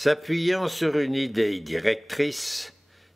S'appuyant sur une idée directrice,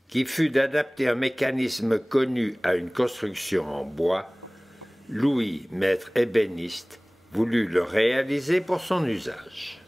qui fut d'adapter un mécanisme connu à une construction en bois, Louis, maître ébéniste, voulut le réaliser pour son usage.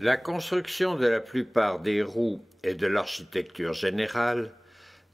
La construction de la plupart des roues et de l'architecture générale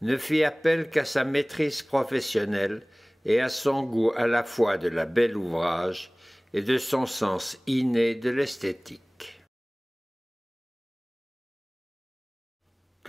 ne fit appel qu'à sa maîtrise professionnelle et à son goût à la fois de la belle ouvrage et de son sens inné de l'esthétique.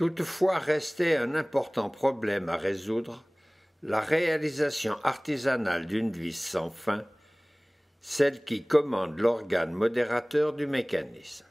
Toutefois restait un important problème à résoudre, la réalisation artisanale d'une vis sans fin, celle qui commande l'organe modérateur du mécanisme.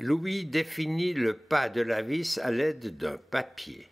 Louis définit le pas de la vis à l'aide d'un papier.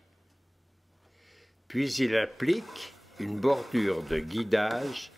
Puis il applique une bordure de guidage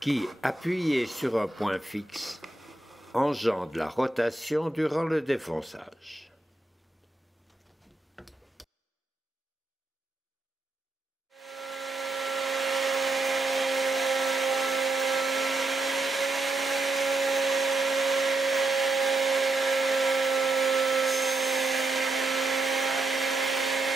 qui, appuyée sur un point fixe, engendre la rotation durant le défonçage.